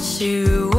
you.